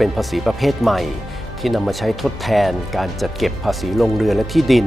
เป็นภาษีประเภทใหม่ที่นำมาใช้ทดแทนการจัดเก็บภาษีลงเรือและที่ดิน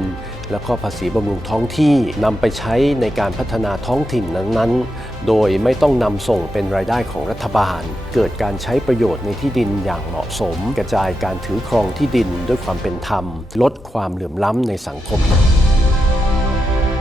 แล้วก็ภาษีบำรุงท้องที่นำไปใช้ในการพัฒนาท้องถิ่นนั้นๆ โดยไม่ต้องนำส่งเป็นรายได้ของรัฐบาล เกิดการใช้ประโยชน์ในที่ดินอย่างเหมาะสม กระจายการถือครองที่ดินด้วยความเป็นธรรม ลดความเหลื่อมล้ำในสังคม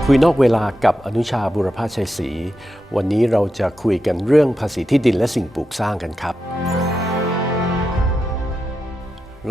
คุยนอกเวลากับอนุชาบุรพาชัยศรีวันนี้เราจะคุยกันเรื่องภาษีที่ดินและสิ่งปลูกสร้างกันครับ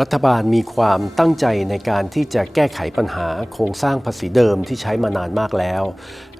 รัฐบาลมีความตั้งใจในการที่จะแก้ไขปัญหาโครงสร้างภาษีเดิมที่ใช้มานานมากแล้ว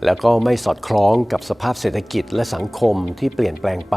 แล้วก็ไม่สอดคล้องกับสภาพเศรษฐกิจและสังคมที่เปลี่ยนแปลงไป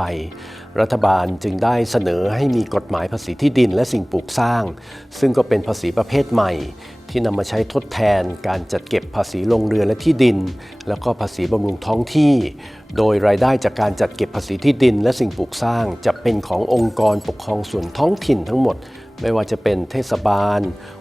รัฐบาลจึงได้เสนอให้มีกฎหมายภาษีที่ดินและสิ่งปลูกสร้าง ซึ่งก็เป็นภาษีประเภทใหม่ ที่นำมาใช้ทดแทนการจัดเก็บภาษีลงเรือและที่ดิน แล้วก็ภาษีบำรุงท้องที่ โดยรายได้จากการจัดเก็บภาษีที่ดิน และสิ่งปลูกสร้างจะเป็นขององค์กรปกครองส่วนท้องถิ่นทั้งหมด ไม่ว่าจะเป็นเทศบาล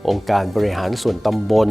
องค์การบริหารส่วนตำบล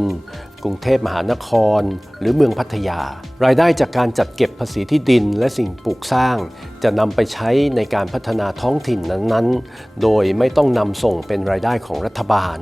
กรุงเทพมหานคร หรือเมืองพัทยา รายได้จากการจัดเก็บภาษีที่ดินและสิ่งปลูกสร้าง จะนำไปใช้ในการพัฒนาท้องถิ่นนั้นๆ โดยไม่ต้องนำส่งเป็นรายได้ของรัฐบาล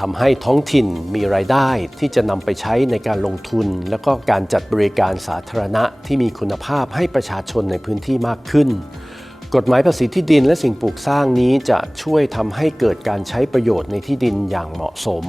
ทำให้ท้องถิ่นมีรายได้ที่จะนำไปใช้ในการลงทุน และก็การจัดบริการสาธารณะที่มีคุณภาพให้ประชาชนในพื้นที่มากขึ้น กฎหมายภาษีที่ดินและสิ่งปลูกสร้างนี้จะช่วยทำให้เกิดการใช้ประโยชน์ในที่ดินอย่างเหมาะสม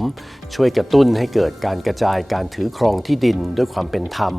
ช่วยกระตุ้นให้เกิดการกระจายการถือครองที่ดินด้วยความเป็นธรรม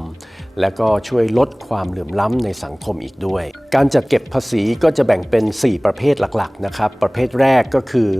และก็ช่วยลดความเหลื่อมล้ำในสังคมอีกด้วย การจัดเก็บภาษีก็จะแบ่งเป็น 4 ประเภทหลักๆนะครับ ประเภทแรกก็คือ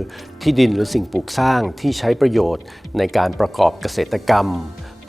ที่ดินหรือสิ่งปลูกสร้างที่ใช้ประโยชน์ในการประกอบเกษตรกรรม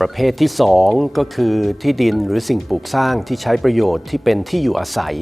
ประเภทที่ 2 ก็คือที่ดินหรือสิ่งปลูกสร้างที่ใช้ประโยชน์ที่เป็นที่อยู่อาศัย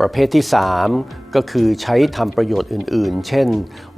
ประเภทที่ 3 ก็คือใช้ทำประโยชน์อื่น ๆ เช่น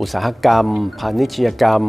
อุตสาหกรรม พาณิชยกรรม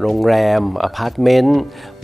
โรงแรมอพาร์ตเมนต์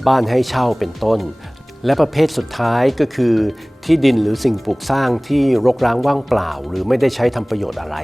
บ้านให้เช่าเป็นต้น และประเภทสุดท้ายก็คือ ที่ดินหรือสิ่งปลูกสร้างที่รกร้างว่างเปล่า หรือไม่ได้ใช้ทำประโยชน์อะไร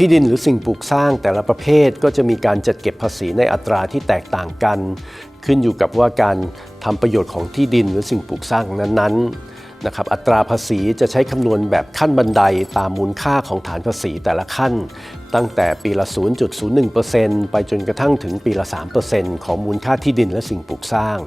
ที่ดินหรือสิ่งปลูกสร้างแต่ละประเภทก็จะมีการจัดเก็บภาษีในอัตราที่แตกต่างกัน ขึ้นอยู่กับว่าการทำประโยชน์ของที่ดินหรือสิ่งปลูกสร้างนั้นๆนะครับอัตราภาษีจะใช้คำนวณแบบขั้นบันไดตามมูลค่าของฐานภาษีแต่ละขั้น ตั้งแต่ปีละ 0.01%ไปจนกระทั่งถึงปีละ 3%ของมูลค่าที่ดินและสิ่งปลูกสร้าง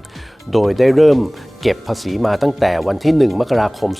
โดยได้เริ่มเก็บภาษีมาตั้งแต่วันที่ 1 มกราคม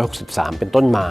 2563 เป็นต้นมา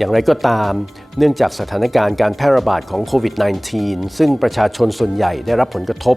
อย่างไรก็ตาม เนื่องจากสถานการณ์การแพร่ระบาดของโควิด -19 ซึ่งประชาชนส่วนใหญ่ได้รับผลกระทบ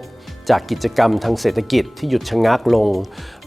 จากกิจกรรมทางเศรษฐกิจที่หยุดชะงักลง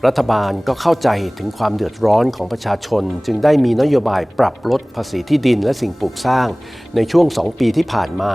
รัฐบาลก็เข้าใจถึงความเดือดร้อนของประชาชน จึงได้มีนโยบายปรับลดภาษีที่ดินและสิ่งปลูกสร้าง ในช่วง 2 ปีที่ผ่านมา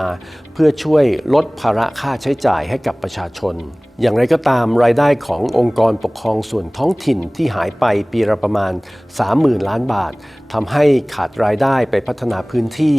เพื่อช่วยลดภาระค่าใช้จ่ายให้กับประชาชน อย่างไรก็ตามรายได้ขององค์กรปกครองส่วนท้องถิ่นที่หายไปปีละประมาณ 30,000 ล้านบาททำให้ขาดรายได้ไปพัฒนาพื้นที่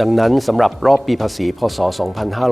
ดังนั้นสำหรับรอบปีภาษี พศ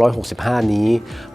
2565 นี้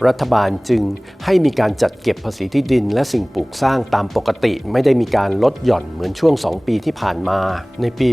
รัฐบาลจึงให้มีการจัดเก็บภาษีที่ดิน และสิ่งปลูกสร้างตามปกติ ไม่ได้มีการลดหย่อนเหมือนช่วง 2 ปีที่ผ่านมา ในปี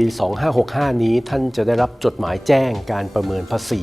2565 นี้ท่านจะได้รับจดหมายแจ้งการประเมินภาษี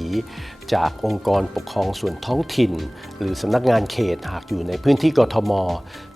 จากองค์กรปกครองส่วนท้องถิ่น หรือสำนักงานเขตหากอยู่ในพื้นที่กทม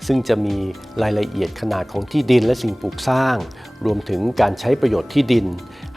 ซึ่งจะมีรายละเอียดขนาดของที่ดินและสิ่งปลูกสร้าง รวมถึงการใช้ประโยชน์ที่ดิน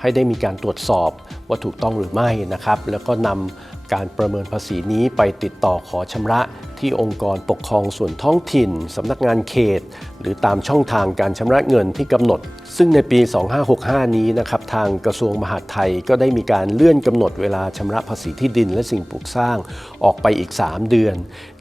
ให้ได้มีการตรวจสอบว่าถูกต้องหรือไม่นะครับ แล้วก็นำการประเมินภาษีนี้ไปติดต่อขอชำระ ที่องค์กรปกครองส่วนท้องถิ่นสำนักงานเขต หรือตามช่องทางการชำระเงินที่กำหนด ซึ่งในปี 2565 นี้นะครับทางกระทรวงมหาดไทยก็ได้มีการเลื่อนกำหนดเวลาชำระภาษีที่ดินและสิ่งปลูกสร้างออกไปอีก 3 เดือน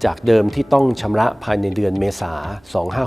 จากเดิมที่ต้องชำระภายในเดือนเมษา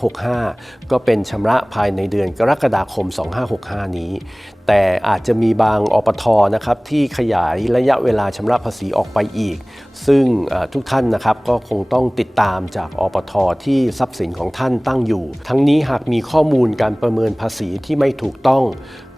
2565 ก็เป็นชำระภายในเดือนกรกฎาคม 2565 นี้ แต่อาจจะมีบางอปทนะครับที่ขยายระยะเวลาชำระภาษีออกไปอีก ซึ่งทุกท่านนะครับก็คงต้องติดตามจากอปทที่ทรัพย์สินของท่านตั้งอยู่ ทั้งนี้หากมีข้อมูลการประเมินภาษีที่ไม่ถูกต้อง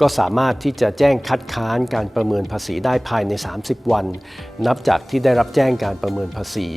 ก็สามารถที่จะแจ้งคัดค้านการประเมินภาษีได้ภายใน 30 วัน นับจากที่ได้รับแจ้งการประเมินภาษี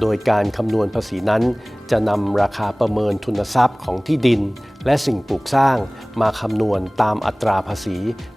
โดยการคำนวณภาษีนั้น จะนำราคาประเมินทุนทรัพย์ของที่ดิน และสิ่งปลูกสร้างมาคำนวณตามอัตราภาษี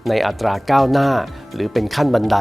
ในอัตราก้าวหน้า หรือเป็นขั้นบันได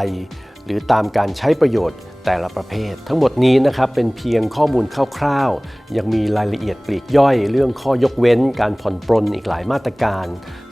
หรือตามการใช้ประโยชน์ แต่ละประเภท ทั้งหมดนี้นะครับเป็นเพียงข้อมูลคร่าวๆ ยังมีรายละเอียดปลีกย่อย เรื่องข้อยกเว้น การผ่อนปรนอีกหลายมาตรการ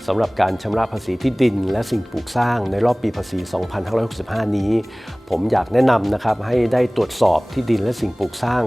สำหรับการชำระภาษีที่ดิน และสิ่งปลูกสร้างในรอบปีภาษี 2565 นี้ ผมอยากแนะนำนะครับให้ได้ตรวจสอบที่ดินและสิ่งปลูกสร้าง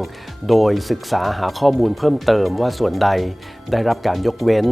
โดยศึกษาหาข้อมูลเพิ่มเติมว่าส่วนใด ได้รับการยกเว้น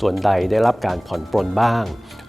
ส่วนใดได้รับการผ่อนปลนบ้าง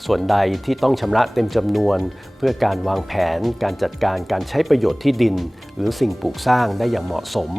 ส่วนใดที่ต้องชำระเต็มจำนวน เพื่อการวางแผน การจัดการการใช้ประโยชน์ที่ดิน หรือสิ่งปลูกสร้างได้อย่างเหมาะสม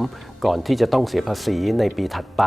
ก่อนที่จะต้องเสียภาษีในปีถัดไป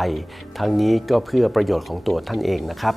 ทั้งนี้ก็เพื่อประโยชน์ของตัวท่านเองนะครับ